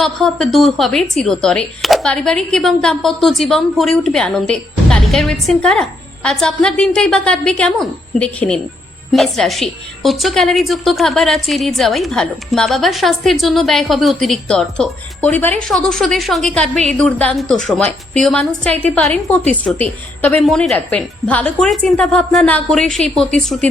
অভাব দূর হবে চিরতরে। পারিবারিক এবং দাম্পত্য জীবন ভরে উঠবে আনন্দে। তালিকায় রয়েছেন কারা? আজ আপনার দিনটাই বা কাটবে কেমন? দেখে নিন। মেষ রাশি, উচ্চ ক্যালারিযুক্ত খাবার আজ এড়িয়ে যাওয়াই ভালো। মা বাবার স্বাস্থ্যের জন্য ব্যয় হবে অতিরিক্ত অর্থ। পরিবারের সদস্যদের সঙ্গে কাটবে এই দুর্দান্ত সময়। প্রিয় মানুষ চাইতে পারেন প্রতিশ্রুতি। তবে মনে রাখবেন, ভালো করে চিন্তা ভাবনা না করে সেই প্রতিশ্রুতি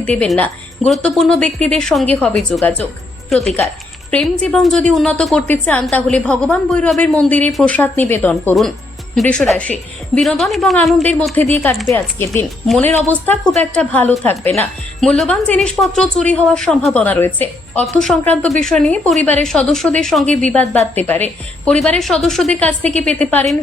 দেবেন না। গুরুত্বপূর্ণ ব্যক্তিদের সঙ্গে হবে যোগাযোগ। প্রতিকার। প্রেম জীবন যদি উন্নত করতে চান, তাহলে ভগবান ভৈরবের মন্দিরে প্রসাদ নিবেদন করুন। বৃষরাশি, বিনোদন এবং আনন্দের মধ্যে দিয়ে কাটবে আজকের দিন। মনের অবস্থা খুব একটা ভালো থাকবে না। মূল্যবান জিনিসপত্র চুরি হওয়ার সম্ভাবনা রয়েছে। অর্থ সংক্রান্ত বিষয় নিয়ে পরিবারের সদস্যদের সঙ্গে বিবাদ বাঁধতে পারে। পরিবারের সদস্যদের কাছ থেকে পেতে পারেন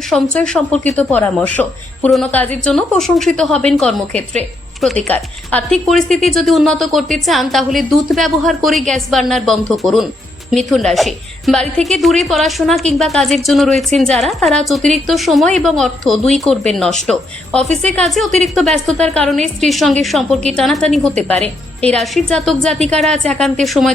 সঞ্চয় সম্পর্কিত পরামর্শ। পুরনো কাজের জন্য প্রশংসিত হবেন কর্মক্ষেত্রে। প্রতিকার, আর্থিক পরিস্থিতি যদি উন্নত করতে চান, তাহলে দুধ ব্যবহার করে গ্যাস বার্নার বন্ধ করুন। মিথুন রাশি। বাড়ি থেকে দূরে পড়াশোনা কিংবা কাজের জন্য রয়েছেন যারা, তারা অতিরিক্ত সময় এবং অর্থ দুই করবেন নষ্ট। অফিসে কাজে অতিরিক্ত ব্যস্ততার কারণে স্ত্রীর সঙ্গে সম্পর্কে টানাটানি হতে পারে। এই রাশির জাতক জাতিকারা আজ একান্তের সময়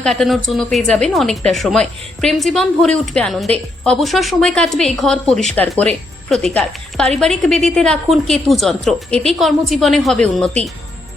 কাটানোর জন্য পেয়ে যাবেন অনেকটা সময়। প্রেম জীবন ভরে উঠবে আনন্দে। অবসর সময় কাটবে ঘর পরিষ্কার করে। প্রতিকার। পারিবারিক বেদিতে রাখুন কেতু যন্ত্র। এতেই কর্মজীবনে হবে উন্নতি।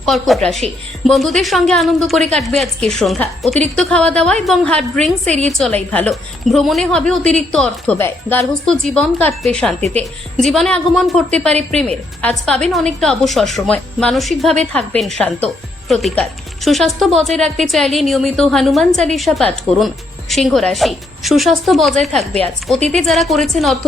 কর্কট রাশি। বন্ধুদের সঙ্গে আনন্দ করে কাটবে আজকের সন্ধ্যা। অতিরিক্ত খাওয়া দাওয়া এবং হার্ড ড্রিঙ্কস এড়িয়ে চলাই ভালো। ভ্রমণে হবে অতিরিক্ত অর্থ ব্যয়। গার্হস্থ জীবন কাটবে শান্তিতে। জীবনে আগমন করতে পারে প্রেমের। আজ পাবেন অনেকটা অবসর সময়। মানসিকভাবে থাকবেন শান্ত। প্রতিকার। সুস্বাস্থ্য বজায় রাখতে চাইলে নিয়মিত হনুমান চালিসা পাঠ করুন। সিংহ রাশি। সুস্বাস্থ্য বজায় থাকবে আজ। অতীতে যারা করেছেন অর্থ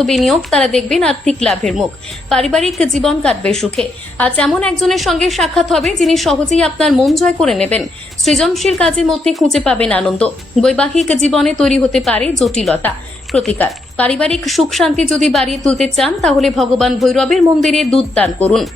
বিনিয়োগ, তারা দেখবেন আর্থিক লাভের মুখ। পারিবারিক জীবন কাটবে সুখে। আজ এমন একজনের সঙ্গে সাক্ষাৎ হবে, যিনি সহজেই আপনার মন জয় করে নেবেন। সৃজনশীল কাজের মধ্যে খুঁজে পাবেন আনন্দ। বৈবাহিক জীবনে তৈরি হতে পারে জটিলতা। প্রতিকার। পারিবারিক সুখ শান্তি যদি বাড়িয়ে তুলতে চান, তাহলে ভগবান ভৈরবের মন্দিরে দুধ দান করুন।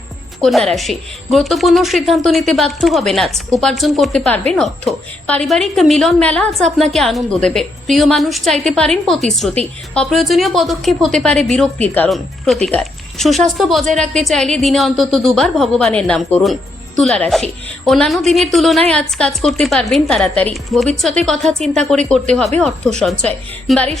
কন্যা রাশি। গুরুত্বপূর্ণ সিদ্ধান্ত নিতে বাধ্য হবেন আজ উপার্জন করতে পারবেন অর্থ। পারিবারিক মিলন মেলা আজ আপনাকে আনন্দ দেবে। প্রিয় মানুষ চাইতে পারেন প্রতিশ্রুতি। অপ্রয়োজনীয় পদক্ষেপ হতে পারে বিরক্তির কারণ। প্রতিকার। সুস্বাস্থ্য বজায় রাখতে চাইলে দিনে অন্তত দুবার ভগবানের নাম করুন। তুলা রাশি। অন্যান্য দিনের তুলনায় আজ কাজ করতে পারবেন তাড়াতাড়ি। ভবিষ্যতে কথা চিন্তা করে করতে হবে অর্থ সঞ্চয়। বাড়ির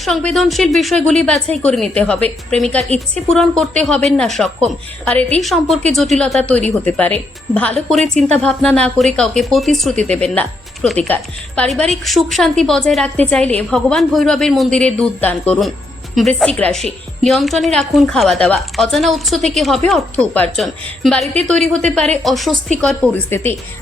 সংবেদনশীল বিষয়গুলি বাছাই করে নিতে হবে। প্রেমিকার ইচ্ছে পূরণ করতে হবেন না সক্ষম। আর এতেই সম্পর্কে জটিলতা তৈরি হতে পারে। ভালো করে চিন্তা ভাবনা না করে কাউকে প্রতিশ্রুতি দেবেন না। প্রতিকার। পারিবারিক সুখ শান্তি বজায় রাখতে চাইলে ভগবান ভৈরবের মন্দিরে দুধ দান করুন। বৃশ্চিক রাশি। নিয়ন্ত্রণে রাখুন খাওয়া দাওয়া অজানা উৎস থেকে হবে অর্থ উপার্জন। বাড়িতে তৈরি হতে পারে অস্বস্তিকর পরিস্থিতি।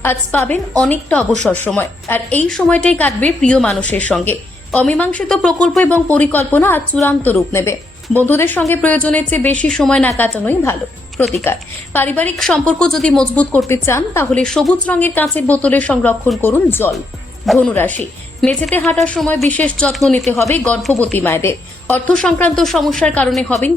আজ পাবেন অনেকটা অবসর সময়। আর এই সময়টাই কাটবে প্রিয় মানুষের সঙ্গে। অমীমাংসিত প্রকল্প এবং পরিকল্পনা আজ চূড়ান্ত রূপ নেবে। বন্ধুদের সঙ্গে প্রয়োজনের চেয়ে বেশি সময় না কাটানোই ভালো। প্রতিকার। পারিবারিক সম্পর্ক যদি মজবুত করতে চান, তাহলে সবুজ রঙের কাঁচের বোতলে সংরক্ষণ করুন জল। ধনুরাশি। মেঝেতে হাঁটার সময় বিশেষ যত্ন নিতে হবে গর্ভবতী মায়েদের। অর্থ সংক্রান্ত সমস্যার কারণে হবেন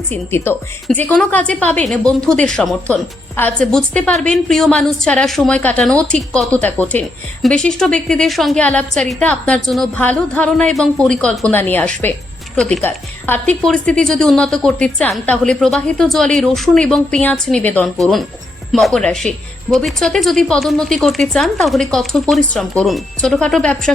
চিন্তিত। যে কোনো কাজে পাবেন বন্ধুদের সমর্থন। আজ বুঝতে পারবেন প্রিয় মানুষ ছাড়া সময় কাটানো ঠিক কতটা কঠিন। বিশিষ্ট ব্যক্তিদের সঙ্গে আলাপচারিতা আপনার জন্য ভালো ধারণা এবং পরিকল্পনা নিয়ে আসবে। প্রতিকার। আর্থিক পরিস্থিতি যদি উন্নত করতে চান, তাহলে প্রবাহিত জলে রসুন এবং পেঁয়াজ নিবেদন করুন। মকর রাশি। ভবিষ্যতে যদি পদোন্নতি করতে চান, তাহলে কঠোর পরিশ্রম করুন। ছোটখাটো ব্যবসার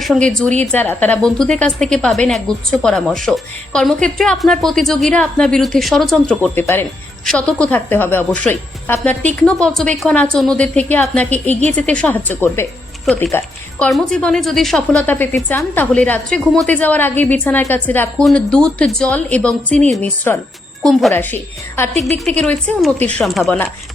সঙ্গে জড়িয়ে যারা, তারা বন্ধুদের কাছ থেকে পাবেন এক গুচ্ছ পরামর্শ। কর্মক্ষেত্রে আপনার প্রতিযোগীরা আপনার বিরুদ্ধে ষড়যন্ত্র করতে পারেন। সতর্ক থাকতে হবে অবশ্যই। আপনার তীক্ষ্ণ পর্যবেক্ষণ আজ অন্যদের থেকে আপনাকে এগিয়ে যেতে সাহায্য করবে। প্রতিকার। কর্মজীবনে যদি সফলতা পেতে চান, তাহলে রাত্রে ঘুমোতে যাওয়ার আগে বিছানার কাছে রাখুন দুধ, জল এবং চিনির মিশ্রণ। কুম্ভ রাশি। আর্থিক দিক থেকে রয়েছে উন্নতির সম্ভাবনা।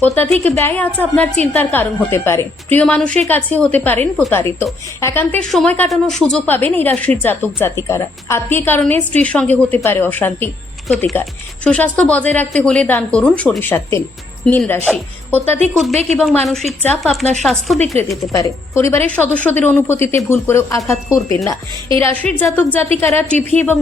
অত্যাধিক ব্যয় আজ আপনার চিন্তার কারণ হতে পারে। প্রিয় মানুষের কাছে হতে পারেন প্রতারিত। একান্তের সময় কাটানোর সুযোগ পাবেন এই রাশির জাতক জাতিকারা। আত্মীয় কারণে স্ত্রীর সঙ্গে হতে পারে অশান্তি। প্রতিকার। সুস্বাস্থ্য বজায় রাখতে হলে দান করুন সরিষার তেল। মীন রাশি। অত্যাধিক উদ্বেগ এবং মানসিক চাপ আপনার স্বাস্থ্য বিগড়ে দিতে পারে। পরিবারের সদস্যদের অনুপতিতে ভুল করেও আঘাত করবেন না। এই রাশির জাতক জাতিকারা টিভি এবং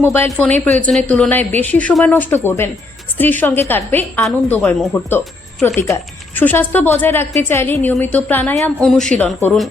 মোবাইল ফোনে প্রয়োজনের তুলনায় বেশি সময় নষ্ট করবেন। স্ত্রীর সঙ্গে কাটবে আনন্দময় মুহূর্ত। প্রতিকার। সুস্বাস্থ্য বজায় রাখতে চাইলে নিয়মিত প্রাণায়াম অনুশীলন করুন।